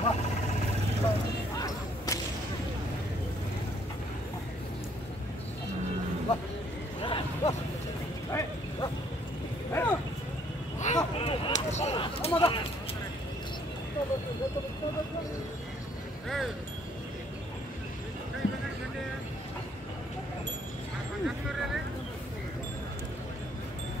Hey!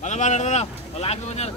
మళ్ళా మాట్లాడదా వాళ్ళు ఆగిపోయినారు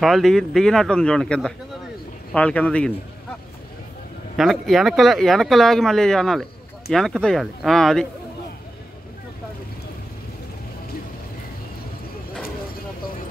కాలు దిగి దిగినట్టు ఉంది చూడండి కింద. వాళ్ళ కింద దిగింది. వెనక వెనక వెనక లాగి మళ్ళీ అనాలి. వెనక్కి తోయాలి. 아빠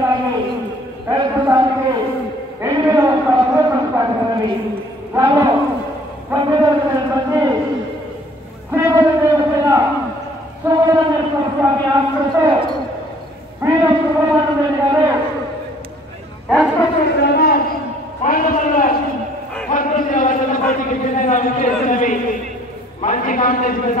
మంచి కాంగ్రెస్ మీద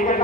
ఇక్కడ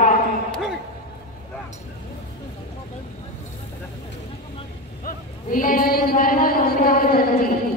ರಿಲಯನ್ಸ್ ಕನ್ನಡ ಸಂಸ್ಥೆಯಲ್ಲಿ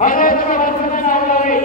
ಆಗಸ್ಟ್ ವರ್ಷದ ನಾಳೆ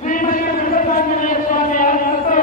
ಶ್ರೀಮತಿ ಸುಬ್ರಹ್ಮಣ್ಯ ಸ್ವಾಮಿ ಅವರನ್ನು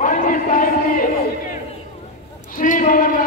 ಪಂಡಿತ್ ಸಾಹಿತಿ ಶ್ರೀ ಭವನ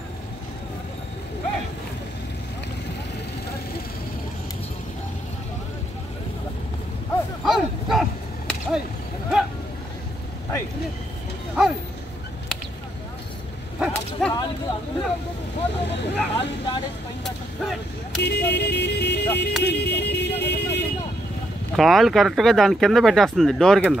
కాలు కరెక్ట్గా దాని కింద పెట్టేస్తుంది డోర్ కింద.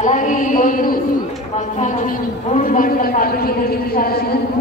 అలాగే ఈ రోజు మధ్యాహ్నం మూడు గంటల పదిహేను నిమిషాలకు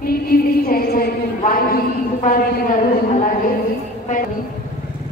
పిటిడి చైర్మన్ వైవి సుబ్బారెడ్డి గారు అలాగే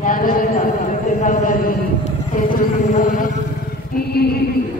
యాదవ్ వెంకట్రావు గారి చేతుల మీదుగా పిటిడి చైర్మన్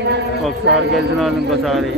ఒకసారి గెలిచిన వాళ్ళు ఇంకోసారి.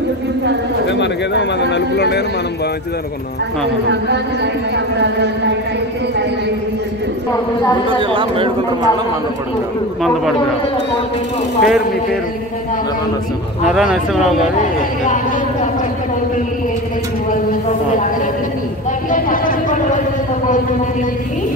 అదే మనకేదో మన నలుపులు ఉన్నాయని మనం మంచిది అనుకున్నాం. మందపాడు గ్రామం. పేరు మీ పేరు? నర్రా నరసింహరావు గారు.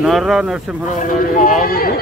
నర్రా నరసింహరావు గారి ఆవుది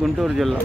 గుంటూరు జిల్లా.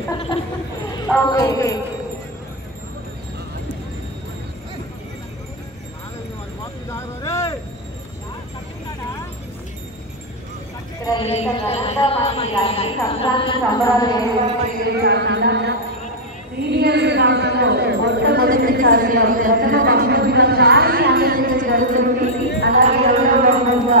సీనియర్ విభాగంలో మొట్టమొదటిసారిగా ప్రథమ బహుమతిగా సారిని అందజేయడం జరుగుతుంది అలాగే రెండవ బహుమతిగా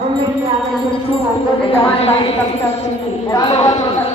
ముందుకు ఆలోచిస్తూ ఒంగోలు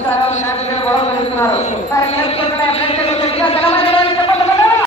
సార్